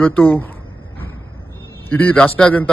ಇವತ್ತು ಇಡೀ ರಾಷ್ಟ್ರಾದ್ಯಂತ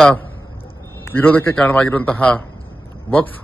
ವಿರೋಧಕ್ಕೆ ಕಾರಣವಾಗಿರುವಂತಹ ವಕ್ಫ್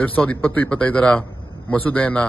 ಎರಡ್ ಸಾವಿರದ ಇಪ್ಪತ್ತು, ಇಪ್ಪತ್ತೈದರ ಮಸೂದೆಯನ್ನು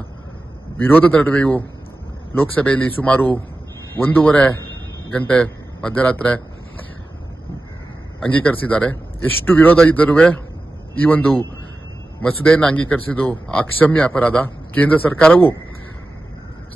ವಿರೋಧದ ನಡುವೆಯೂ ಲೋಕಸಭೆಯಲ್ಲಿ ಸುಮಾರು ಒಂದೂವರೆ ಗಂಟೆ ಮಧ್ಯರಾತ್ರಿ ಅಂಗೀಕರಿಸಿದ್ದಾರೆ. ಎಷ್ಟು ವಿರೋಧ ಇದ್ದರೂ ಈ ಒಂದು ಮಸೂದೆಯನ್ನು ಅಂಗೀಕರಿಸಿದ್ದು ಅಕ್ಷಮ್ಯ ಅಪರಾಧ. ಕೇಂದ್ರ ಸರ್ಕಾರವು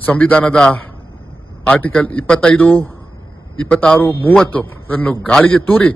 ಸಂವಿಧಾನದ ಆರ್ಟಿಕಲ್ ಇಪ್ಪತ್ತೈದು ಇಪ್ಪತ್ತಾರು, ಮೂವತ್ತು ಅನ್ನು ಗಾಳಿಗೆ ತೂರಿ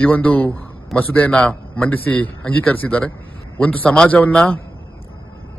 ಈ ಒಂದು ಮಸೂದೆಯನ್ನ ಮಂಡಿಸಿ ಅಂಗೀಕರಿಸಿದ್ದಾರೆ. ಒಂದು ಸಮಾಜವನ್ನ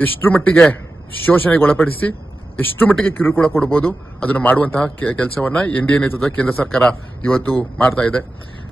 ಎಷ್ಟು ಮಟ್ಟಿಗೆ ಶೋಷಣೆಗೊಳಪಡಿಸಿ ಎಷ್ಟು ಮಟ್ಟಿಗೆ ಕಿರುಕುಳ ಕೊಡಬಹುದು ಅದನ್ನು ಮಾಡುವಂತಹ ಕೆಲಸವನ್ನ ಎನ್ ಡಿ ಕೇಂದ್ರ ಸರ್ಕಾರ ಇವತ್ತು ಮಾಡ್ತಾ ಇದೆ.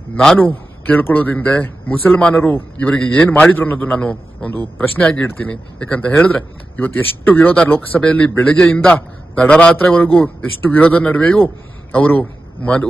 ನಾನು ಕೇಳ್ಕೊಳ್ಳೋದ್ರಿಂದ ಮುಸಲ್ಮಾನರು ಇವರಿಗೆ ಏನು ಮಾಡಿದ್ರು ಅನ್ನೋದು ನಾನು ಒಂದು ಪ್ರಶ್ನೆಯಾಗಿ ಇಡ್ತೀನಿ. ಯಾಕಂತ ಹೇಳಿದ್ರೆ, ಇವತ್ತು ಎಷ್ಟು ವಿರೋಧ ಲೋಕಸಭೆಯಲ್ಲಿ ಬೆಳಗ್ಗೆಯಿಂದ ತಡರಾತ್ರಿವರೆಗೂ ಎಷ್ಟು ವಿರೋಧ ನಡುವೆಯೂ ಅವರು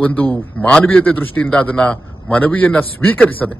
ಒಂದು ಮಾನವೀಯತೆ ದೃಷ್ಟಿಯಿಂದ ಅದನ್ನ ಮನವಿಯನ್ನ ಸ್ವೀಕರಿಸದೆ,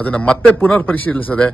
ಅದನ್ನ ಮತ್ತೆ ಪುನರ್ ಪರಿಶೀಲಿಸದೆ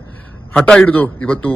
ಹಠ ಹಿಡಿದು ಇವತ್ತು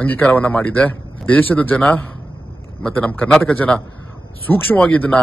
ಅಂಗೀಕಾರವನ್ನ ಮಾಡಿದೆ. ದೇಶದ ಜನ ಮತ್ತೆ ನಮ್ಮ ಕರ್ನಾಟಕ ಜನ ಸೂಕ್ಷ್ಮವಾಗಿ ಇದನ್ನ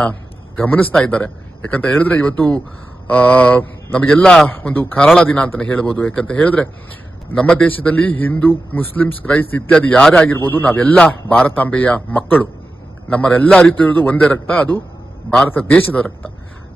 ಗಮನಿಸ್ತಾ ಇದ್ದಾರೆ. ಯಾಕಂತ ಹೇಳಿದ್ರೆ ಇವತ್ತು ನಮಗೆಲ್ಲ ಒಂದು ಕರಾಳ ದಿನ ಅಂತಾನೆ ಹೇಳ್ಬೋದು. ಯಾಕಂತ ಹೇಳಿದ್ರೆ ನಮ್ಮ ದೇಶದಲ್ಲಿ ಹಿಂದೂ, ಮುಸ್ಲಿಮ್ಸ್ ಕ್ರೈಸ್ಟ್ ಇತ್ಯಾದಿ ಯಾರೇ ಆಗಿರ್ಬೋದು, ನಾವೆಲ್ಲ ಭಾರತಾಂಬೆಯ ಮಕ್ಕಳು. ನಮ್ಮರೆಲ್ಲ ಅರಿತಿರೋದು ಒಂದೇ ರಕ್ತ, ಅದು ಭಾರತ ದೇಶದ ರಕ್ತ.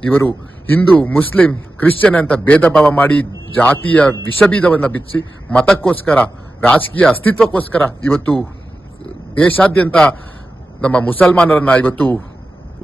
ಇವರು ಹಿಂದೂ, ಮುಸ್ಲಿಂ, ಕ್ರಿಶ್ಚಿಯನ್ ಅಂತ ಭೇದ ಭಾವ ಮಾಡಿ ಜಾತಿಯ ವಿಷಬೀಜವನ್ನು ಬಿಚ್ಚಿ ಮತಕ್ಕೋಸ್ಕರ, ರಾಜಕೀಯ ಅಸ್ತಿತ್ವಕ್ಕೋಸ್ಕರ ಇವತ್ತು ದೇಶಾದ್ಯಂತ ನಮ್ಮ ಮುಸಲ್ಮಾನರನ್ನ ಇವತ್ತು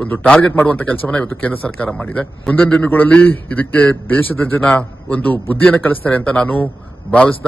ಒಂದು ಟಾರ್ಗೆಟ್ ಮಾಡುವಂತ ಕೆಲಸವನ್ನ ಇವತ್ತು ಕೇಂದ್ರ ಸರ್ಕಾರ ಮಾಡಿದೆ. ಮುಂದಿನ ದಿನಗಳಲ್ಲಿ ಇದಕ್ಕೆ ದೇಶದ ಜನ ಒಂದು ಬುದ್ಧಿಯನ್ನು ಕಳಿಸ್ತಾರೆ ಅಂತ ನಾನು ಭಾವಿಸ್ದ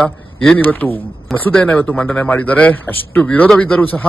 ಏನಿವತ್ತು ಮಸೂದೆಯನ್ನ ಇವತ್ತು ಮಂಡನೆ ಮಾಡಿದ್ದಾರೆ, ಅಷ್ಟು ವಿರೋಧವಿದ್ದರೂ ಸಹ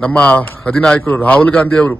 ನಮ್ಮ ಅಧಿನಾಯಕರು ರಾಹುಲ್ ಗಾಂಧಿ ಅವರು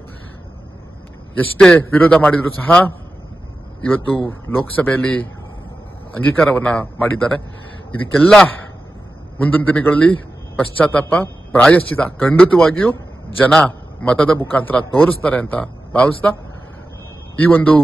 ಎಷ್ಟೇ ವಿರೋಧ ಮಾಡಿದರೂ ಸಹ ಇವತ್ತು ಲೋಕಸಭೆಯಲ್ಲಿ ಅಂಗೀಕಾರವನ್ನು ಮಾಡಿದ್ದಾರೆ. ಇದಕ್ಕೆಲ್ಲ ಮುಂದಿನ ದಿನಗಳಲ್ಲಿ ಪಶ್ಚಾತ್ತಾಪ, ಪ್ರಾಯಶ್ಚಿತ, ಖಂಡಿತವಾಗಿಯೂ ಜನ ಮತದ ಮುಖಾಂತರ ತೋರಿಸ್ತಾರೆ ಅಂತ ಭಾವಿಸ್ತಾ, ಈ ಒಂದು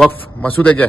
ವಫ್ ಮಸೂದೆಗೆ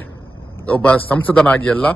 ಒಬ್ಬ ಸಂಸದನಾಗಿ ಅಲ್ಲ,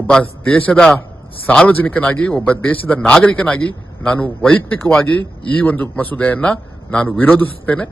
ಒಬ್ಬ ದೇಶದ ಸಾರ್ವಜನಿಕನಾಗಿ, ಒಬ್ಬ ದೇಶದ ನಾಗರಿಕನಾಗಿ ನಾನು ವೈಯಕ್ತಿಕವಾಗಿ ಈ ಒಂದು ಮಸೂದೆಯನ್ನು ನಾನು ವಿರೋಧಿಸುತ್ತೇನೆ.